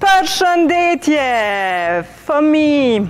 Përshëndetje, fëmijë!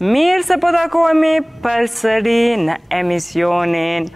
Mirë se po takohemi përsëri në emisionin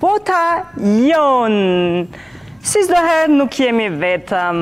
Bota Jonë! Si çdo herë nuk jemi vetëm,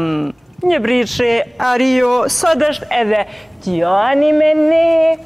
Një briçi, Ariu, sot është edhe Tiani me ne.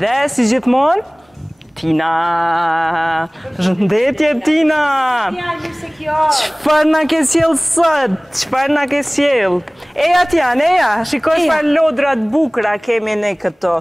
Dhe si gjithmonë, Tina. Përshëndetje Tina. Çfarë na ke sjell sot? Çfarë na ke sjell? Eja Tian, eja, shiko çfarë lodra të bukura kemi ne këtu.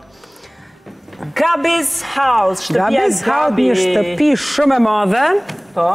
Gabi's House, shtëpia e Gabit. Gabi's House, një shtëpi shumë e madhe. Po.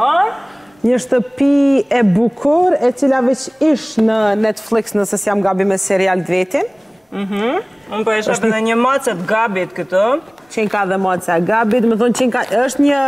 Një shtëpi e bukur, e cila veç është në Netflix, nëse s'jam gabim me serial të vetin. Mhm. Unë po e shoh edhe një macë të Gabit këtu. Qenka dhe macë e Gabit, me thonë qenka është një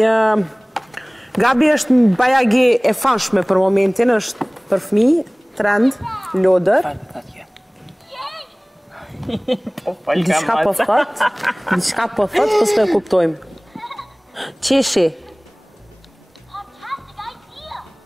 një Gabi është bajagi e famshme për momentin, është për fëmijë, trend, lodër. Diçka po thot, diçka po thot, po s'e kuptojmë. Qeshi.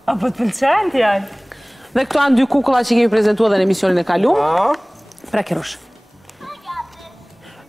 A po të pëlqen Tian? Dhe këto janë dy kukulla që kemi prezantu edhe në emisionin e kalum. Po. Pra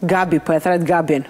Gabi, po e thret Gabin.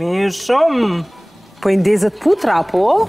Mirë shumë. Po i ndezët putra, po?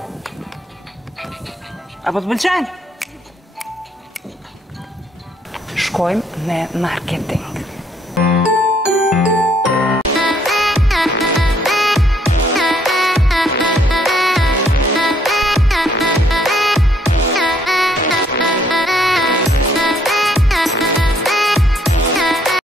A po të pëlqenë? Shkojmë në marketing.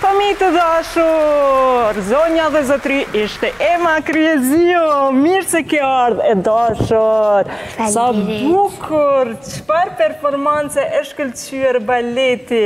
Fëmijë të dashur! Zonja dhe zotërinj ishte Ema Kryeziu! Mirë se ke ardhë e dashur! Sa bukur! Çfarë performance e shkëlqyer baleti!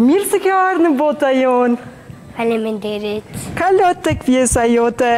Mirë se ke ardhë në bota jonë! Faleminderit! Kalo tek pjesa jote!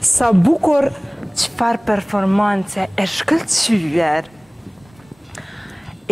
Sa bukur! Çfarë performance e shkëlqyer!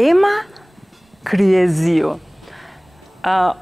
Ema Kryeziu.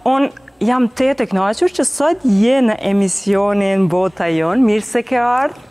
Unë jam tejet e kënaqur që sot je në emisionin Bota Jonë. Mirë se ke ardhë.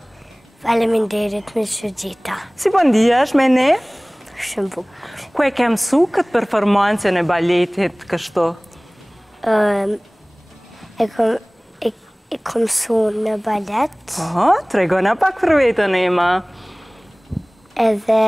Faleminderit për të gjitha. Si po ndihesh me ne? Shumë bukur. Ku e ke mësu këtë performancën e baletit kështu? E kom... I kam mësu në balet. Po, tregona pak për vetën, Ema. Edhe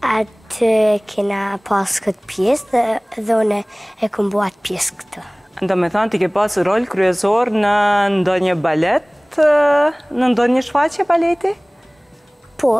atë e kena pas këtë pjesë dhe, dhe une e kom bo atë pjesë këtu. Domethënë ti ke pas rol kryesor në ndonjë balet, në ndonjë shfaqje baleti? Po,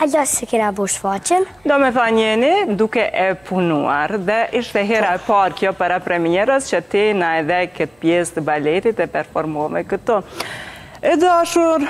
ajo s'e kena bo shfaqjen? Domethënë jeni duke e punuar, dhe ishte hera e parë kjo para premierës që ti na edhe këtë pjesë të baletit e performove këtu. E dashur,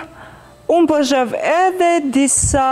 unë po shof edhe disa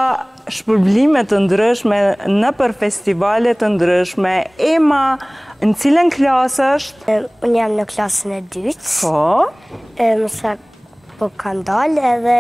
shpërblime të ndryshme nëpër festivale të ndryshme, Ema, në cilën klasë është? Unë jam në klasën e dytë. Po? Më sa... Po kanë dalë edhe...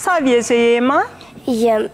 Sa vjeçe je Ema? Jam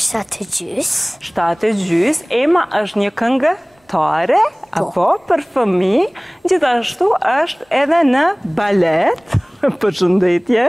shtatë e gjys. Shtatë e gjys, Ema është një këngëtare, po. apo për fëmijë, gjithashtu është edhe në balet, përshëndetje.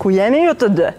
Ku jeni ju të dy?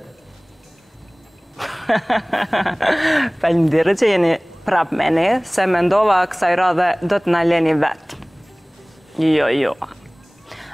Faleminderit që jeni prap me ne, se mendova kësaj radhe do të na leni vetë. Jo, jo.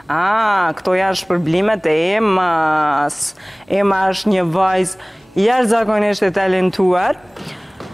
Ah, këto janë shpërblimet e Emës. Ema është një vajzë jashtëzakonisht e talentuar.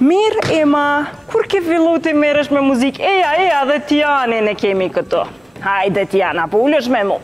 Mirë, Ema, kur ke fillu të merresh me muzikë? Eja, eja, edhe Tianin e kemi këtu. Hajde, Tian, a po ulesh me mu.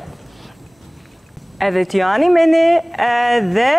Edhe Tiani me ne, edhe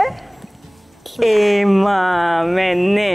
Ema me ne.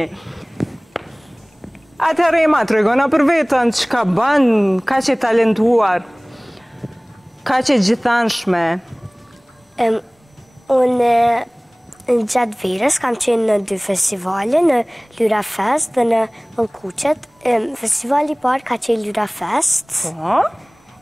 Atëherë Ema, tregona për vetën, çka ban, kaq e talentuar, kaq e gjithanshme. Um, unë në gjatë verës kam qenë në dy festivale, në Lyra Fest dhe në Mollëkuqet. Um, festivali i parë ka qenë Lyra Fest. Po?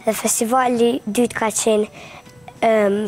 Dhe festivali i dytë ka qenë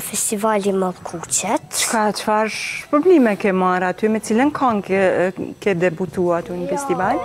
festivali Mollëkuqet. Çka, çfarë shpërblime ke marrë aty, me cilën kangë ke debutu aty në festival?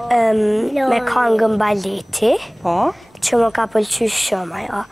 Me kangën Baleti, po? që më ka pëlqy shumë ajo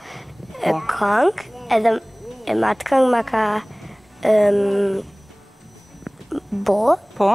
po. kangë, edhe e m'atë kangë më ka Bo. Po.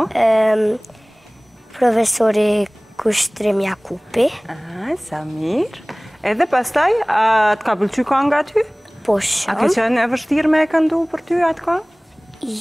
Profesori Kushtrim Jakupi. Aha, sa mirë. Edhe pastaj, a të ka pëlqy kanga ty? Po shumë. A ka qenë e vështirë me e këndu për ty atë kangë?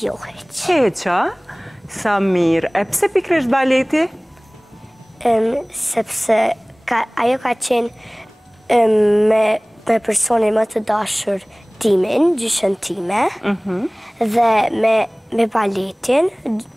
Jo, hiç. Hiç, a? Sa mirë. E pse pikërisht baleti? Sepse ajo ka qenë Me me personin më të dashur timin, gjyshen time, mhm. dhe me, me baletin,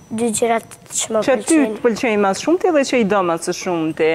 dy gjërat që më pëlqejnë. Që ty të pëlqejnë ma shumë ti dhe që i do ma shumë ti.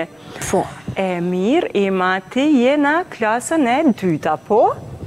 Po. E mirë, Ema ti je në klasën e dytë, po?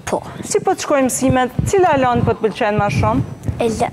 Po. Si po të shkojnë mësimet, cila lëndë po të pëlqen ma shumë? E lë...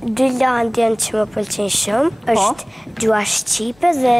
Dy lëndët që më pëlqejnë shumë, po. është gjuha shqipe dhe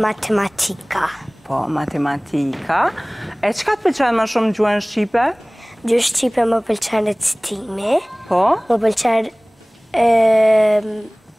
matematika. Po, matematika. E çka të pëlqen ma shumë në gjuhën shqipe? Gjuhë shqipe më pëlqen recitimi. Po? Më pëlqen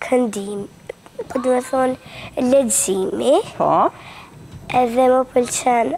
këndimi, po du me thanë leximi. Po? Edhe më pëlqen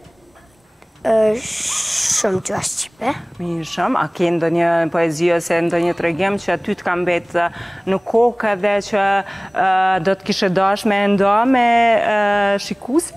shumë gjuha shqipe. Mirë shumë, a ke ndonjë poezi ose ndonjë tregim që ty të ka mbetë në kokë dhe që do të kishe dash me nda me shikues?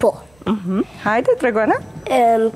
Po. Mhm. Hajde, tregona. Ëm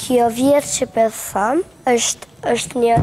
kjo vjershë që po e tham, është është një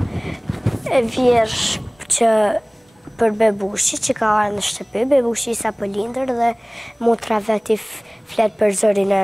vjershë për bebushi që ka ardhë në shtëpi, bebushi i sapolindur dhe motra e vet i flet për zërin e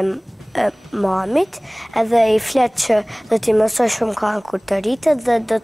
mamit, edhe i flet që do t'i mësojë shumë kangë kur të rritet dhe do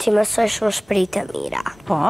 t'i mësojë shumë shprehi të mira. Po?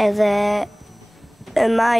Edhe E ma,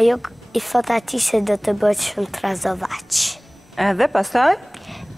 ajo i thotë atij se do të bëhet shumë trazovaç. Edhe pastaj?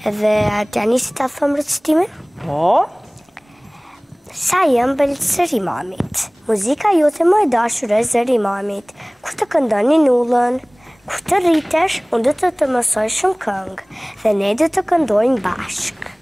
Edhe a t'ia nisi ta them recitimin? Po? Sa i ëmbël zëri i mamit. Muzika jote më e dashur është zëri i mamit. Kur të këndon ninullën, kur të rritesh, unë do të të mësoj shumë këngë dhe ne do të këndojmë bashkë.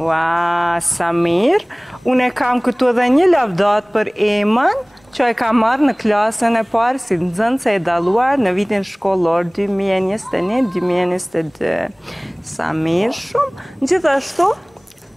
Ua, sa mirë, unë e kam këtu edhe një lavdatë për Emën, që e ka marrë në klasën e parë si nxënëse e dalluar në vitin shkollor 2021-dy mijë e njëzet e dy. Sa mirë shumë. Gjithashtu,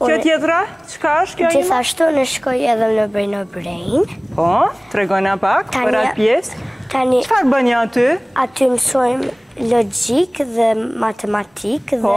kjo tjetra, qka është kjo Ema? Gjithashtu unë shkoj edhe në Brain O Brain. Po, tregona pak, për atë pjesë. Çfarë bëni aty? Aty mësojmë logjikë dhe matematikë dhe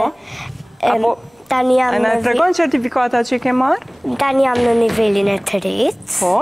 po, tani jam në... A na tregon certifikatat që i ke marrë? Tani jam në nivelin e tretë. Po?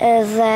Dhe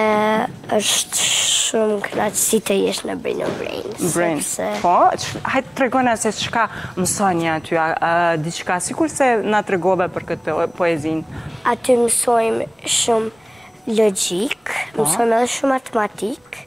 është shumë kënaqësi të jesh në Brain O Brain. Brain, po? Hajt tregona se çka mësoni aty, diçka, sikurse na tregove për këtë poezinë? Aty mësojmë shumë logjikë, po. mësojmë edhe shumë matematikë,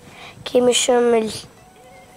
kemi shumë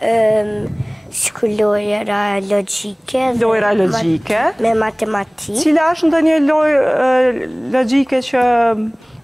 Ëh lojëra logjike. Lojëra logjike. Me matematikë. Cila është ndonjë lojë logjike që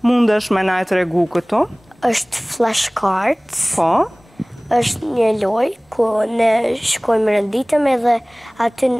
mundesh me na e tregu këtu? Është flash cards. Po. Është një lojë ku ne shkojmë renditëm edhe aty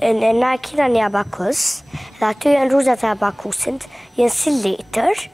e na e kena një abakus, dhe aty janë rruzat e abakusit, janë si letër,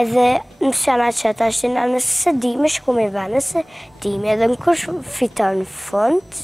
edhe nëse janë aq e tash, a nëse se di me shku me i ba, nëse di me, edhe kush fiton në fund,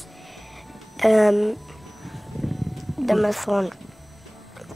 domethënë,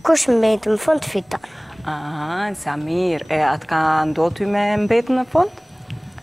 kush mbet në fund, fiton. Aha, sa mirë, e a të ka ndodhë ty me mbet në fund?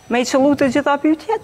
Me i qëllu të gjitha pyetjet?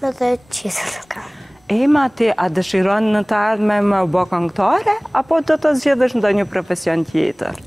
Në të qesë të ka. Ema, ti a dëshiron në të ardhme me u bo këngëtare, apo do të zgjedhësh ndonjë profesion tjetër?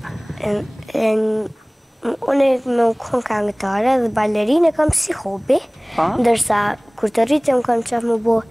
Unë e me kon këngëtare dhe balerinë e kam si hobi, po. ndërsa kur të rritëm kam qef me u bo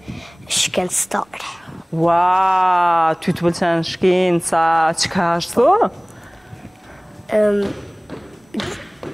shkencëtare. Ua, ty të pëlqen shkenca, çka ashtu?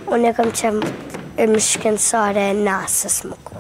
Unë e kam qef shkencëtare e NASA-s me kon.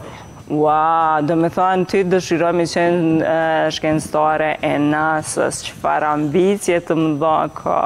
Ua, domethënë, ti dëshiron me qenë shkencëtare e NASA-s, çfarë ambicje të mëdha ka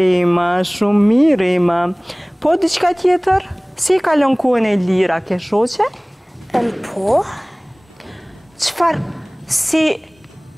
Ema, shumë mirë, Ema. Po, diçka tjetër? Si e kalon kohën e lirë, ke shoqe? Po, Çfarë, si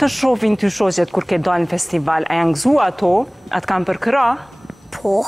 të shofin ty shoqet kur ke dalë në festival, a janë gëzu ato, a të kanë përkrah? Po.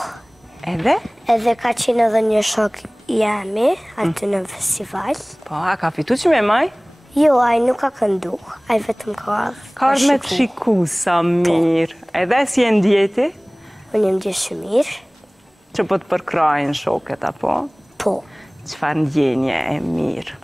Edhe? Edhe ka qenë edhe një shok i jemi, aty në festival. Po, a ka fitu çmim ai? Jo, ai nuk ka këndu, ai vetëm ka ardhë. Ka ardhë me të shiku, po, sa mirë. Edhe si je ndje ti? Unë jam ndje shumë mirë. Që po të përkrahin shokët, apo? Po. Çfarë ndjenje e mirë.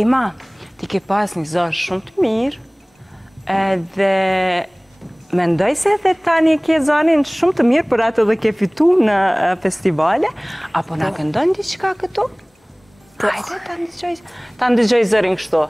Ema, ti ke pas një zë shumë të mirë, edhe mendoj se edhe tani ke zanin shumë të mirë për atë edhe ke fitu në festival, apo? Po. Na këndon diçka këtu? Po. Hajde, ta ndëgjoj, ta ndëgjoj zërin kështu,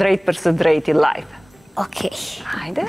drejtpërsëdrejti live. Okej. Hajde.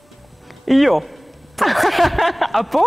Jo. Apo?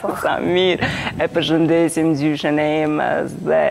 Po. Sa mirë. E përshëndesim gjyshen e Emës dhe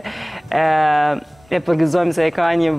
e përgëzojmë se e ka një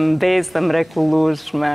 mbesë të mrekullueshme.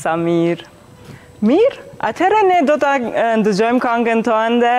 Sa mirë. Mirë, atëherë ne do ta ndëgjojmë kangën tënde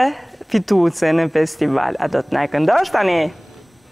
fituese në festival. A do të na e këndosh tani?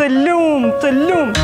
të lumë, të lumë.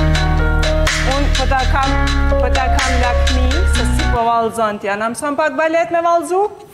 Unë po ta kam, po ta kam lakmi, se si po valëzon ti. A na mëson pak balet me valëzu?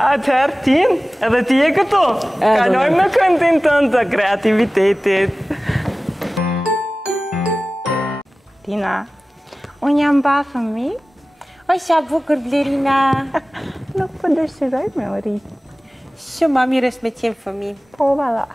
Atëherë Tina, edhe ti je këtu. Kalojmë në këndin tënë të kreativitetit. Tina, unë jam ba fëmi, o sa bukur Blerina. Nuk po dëshiroj me u rrit. Shumë ma mirë është me qenë fëmi. Po, vala.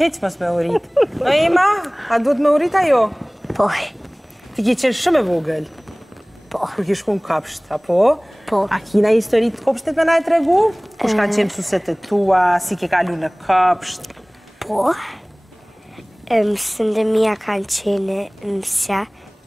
Hiç mos me u rrit. O Ema, a duhet me u rrit a jo? Po. Ti ki qenë shumë e vogël. Po, kur ki shku në kopsht, apo? Po. A ki na histori të kopshtit me na e tregu? Kush kanë qenë mësuset e tua, si ke kalu në kopsht? Po. E mësuset e mia kanë qenë mësusja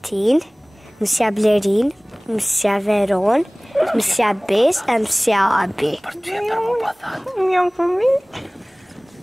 Tinë, mësusja Blerinë, mësusja Veronë, mësusja Besë e mësusja Abi. Për ty e për mu pa po thatë. Një për mi.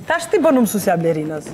Tash ti bënu mësusja e Blerinës.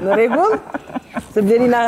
Në rregull? Se Blerina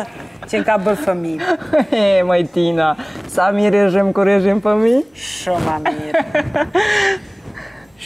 qenka bërë fëmi. E, moj Tina, sa e mirë ishëm kur ishëm fëmi? Shumë e mirë.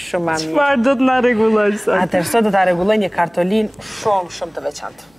Shumë e mirë. Çfarë do të na rregullojë sot? Atëherë, sot do të rregulloj një kartolinë shumë, shumë të veçantë.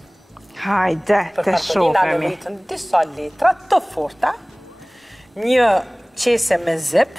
Hajde, të shohim. Për kartolinë na duhen disa letra të forta, një qese me zip,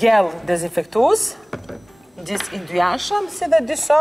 gel dezinfektues, i tejdukshëm, si dhe disa...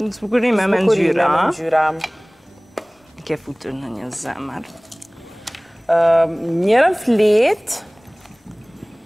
Zbukurime me ngjyra. I ke futur në një zemër. Njërën fletë,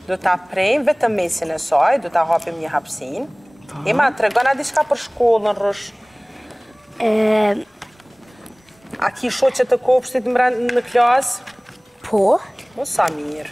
do ta prejmë vetëm mesin e saj, do ta hapim një hapësirë. Po. Ema, tregona diçka për shkollën, rrush. A ki shoqe të kopshtit në klasë? Po. Mm, sa mirë.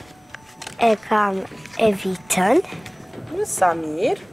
E kam Evitën. Mm, sa mirë.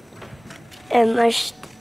E më është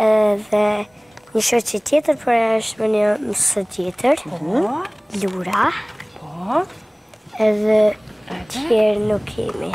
Edhe një shoqe tjetër, por ajo është me një mësuse tjetër. Po. Lura. Po. Edhe tjerë nuk kemi.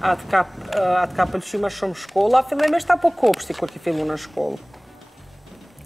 A të ka, a të ka pëlqy më shumë shkolla fillimisht apo kopshti kur ki fillu në shkollë?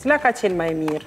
Cila ka qenë ma e mirë?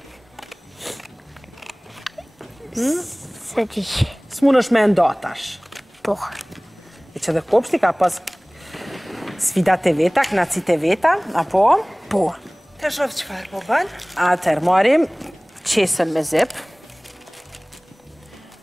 Hmm? S'e di. S'munesh me i nda tash. Po. E që edhe kopshti ka pas sfidat e veta, kënaqësitë e veta, apo? Po. Të shofim çfarë po bën? Atëherë, marrim qesen me zip,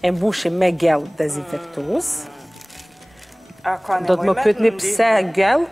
e mbushim me gel dezinfektues. Do të më pyetni pse gel?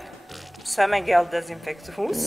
Pse me gel dezinfektues?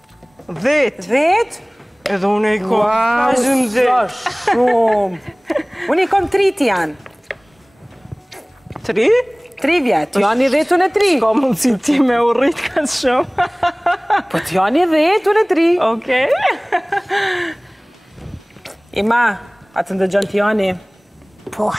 Dhjetë. Dhjetë? Edhe unë i kom. Vazhëm dhe. Sa shumë. Unë i kom tri, Tijan. Tri? Tri vjet. Tijani dhjetë unë e tri. S'ka mund si ti me u rritë kaq shumë. Po Tijani dhjetë unë e tri. Oke. Ima, a të ndëgjon Tijani. Po.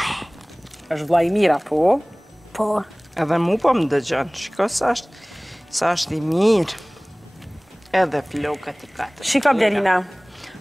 Është vlla i mirë, apo? Po. Edhe mu po më dëgjon, shiko sa është, sa është i mirë. Edhe flokët i ka të. Shiko, Blerina.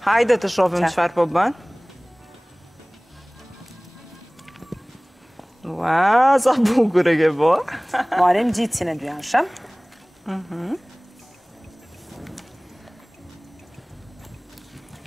Hajde të shofim çfarë po bën. Ua, sa bukur e ke bo. Marrim ngjitësin e dyanshëm. Mhm.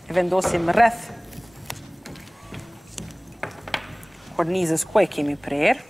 E vendosim rreth kornizës ku e kemi prerë.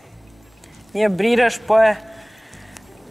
Një brirë është po e...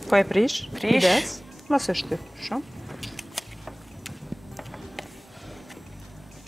Po e prish, prish. Ides, mos e shtyp, shumë.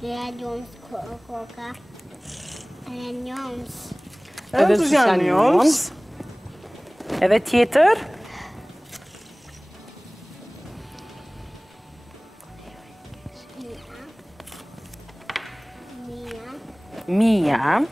Dhe ja ljoms koka. Edhe ljoms. Edhe Tijan ljoms. Edhe tjetër. Mia.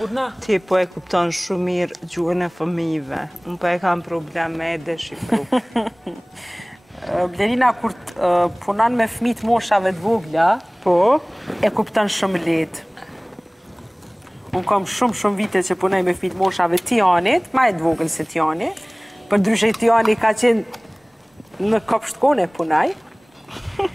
Urna. Ti po e kupton shumë mirë gjuhën e fëmijëve. Unë po e kam problem me e deshifru. Blerina kur punon me fëmijë të moshave të vogla, po, e kupton shumë lehtë. Unë kam shumë shumë vite që punoj me fëmijë të moshave të Tijanit, ma të vegjël se Tijani. Përndryshe Tijani ka qenë në kopsht ku unë punoj.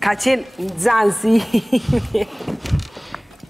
Ka qenë nxënësi.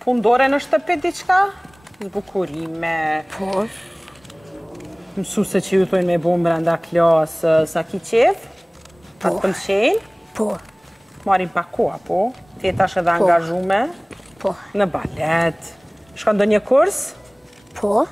Punëdore në shtëpi diçka? Zbukurime. Po. Mësuesja që ju thojnë me bo mbrenda klasës, a ki qef? Po. A të pëlqen? Po. Marrim pak kohë, po. Ti je tash edhe, po, e angazhume? Po. Në balet. Shkon ndonjë kurs? Po.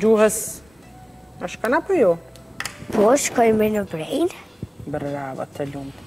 Gjuhës? A shkana për ju? Po, shkoj me në brejnë. Bravo, të lumtë.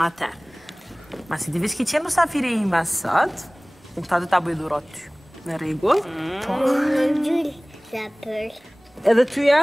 Ate. Masi ti veç ki qenë musafire e ime sot, unë këta do ta bëj dhuratë ty. Në rregull? Po. Gjyl sa për. Edhe ty ja?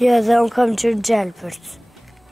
Jo, dhe unë kam gjyrë gjelë për të.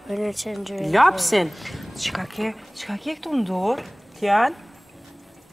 Për në qenë gjyrë. Lapsin. Çka ke? Çka ke këtu n'dorë? Tjan.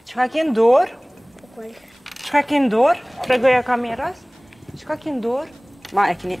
Çka ke n'dorë? Po. Çka ke n'dorë? Tregoja kamerës. Çka ke n'dorë? Ma e keni.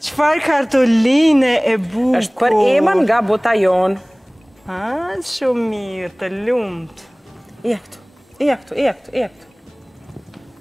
Çfarë kartoline e bukur! Është për Emën nga bota jonë. Ah, shumë mirë, të lumtë. Eja këtu, eja këtu, eja këtu, eja këtu.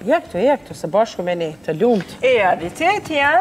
Eja këtu, eja këtu, së bashku me ne, të lumtë. E adi të tja.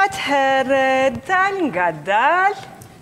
Atëherë, dalëngadalë.